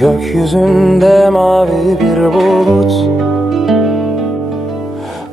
Gökyüzünde mavi bir bulut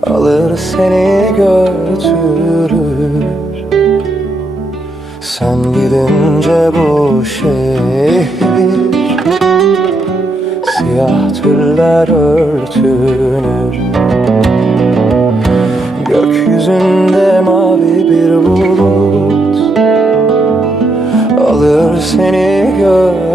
Alır seni götürür. Sen gidince bu şehir Siyah tüller örtünür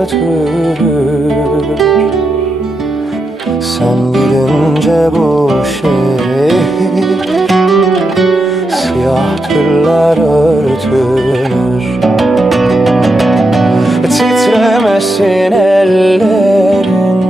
Sen gidince bu şehir Siyah tüller örtünür Titremesin ellerin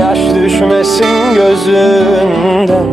Yaş düşmesin gözünden.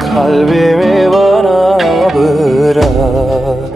Kalbimi bana bırak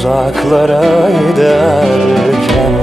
Uzaklara giderken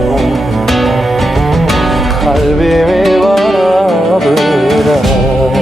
Kalbimi bana bırak.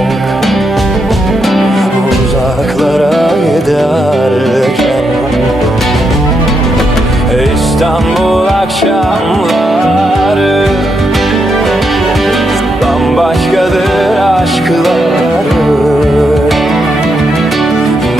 Uzaklara giderken İstanbul akşamları Bambaşkadır aşkları.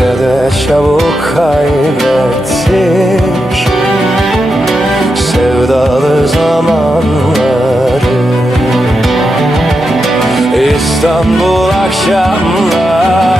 Ne de çabuk kaybettik zamanları. İstanbul akşamları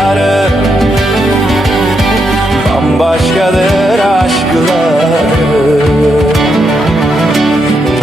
Bambaşkadır aşkları.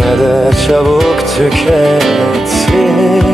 Ne de çabuk tükettik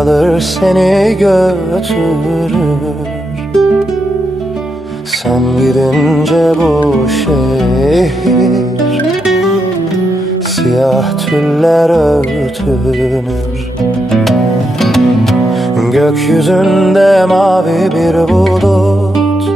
Alır seni götürür. Sen gidince bu şehir Siyah tüller örtünür. Gökyüzünde mavi bir bulut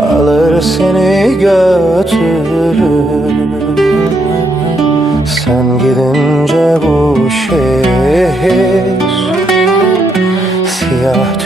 Alır seni götürür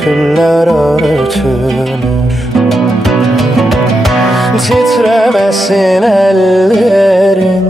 Tüller örtünür Titremesin ellerin.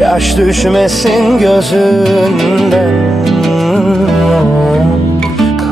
Yaş düşmesin gözünden.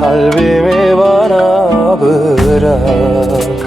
Kalbimi bana bırak.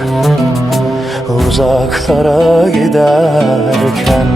Uzaklara giderken.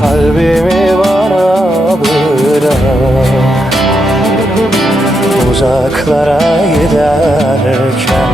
Kalbimi bana Uzaklara giderken.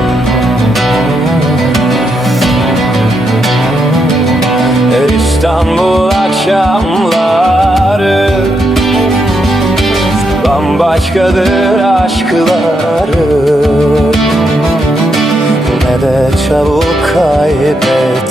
İstanbul akşamları Bambaşkadır aşkları. Ne de çabuk kaybettik.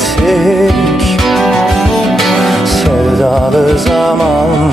Sevdalı zamanları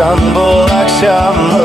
İstanbul akşamları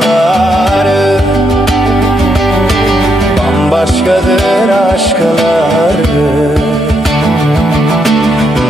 Bambaşkadır aşkları.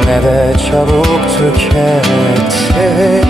Ne de çabuk tükettik.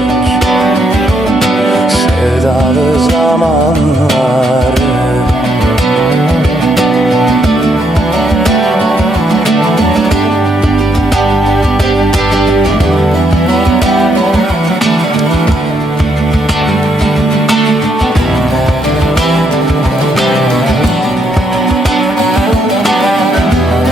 Sevdalı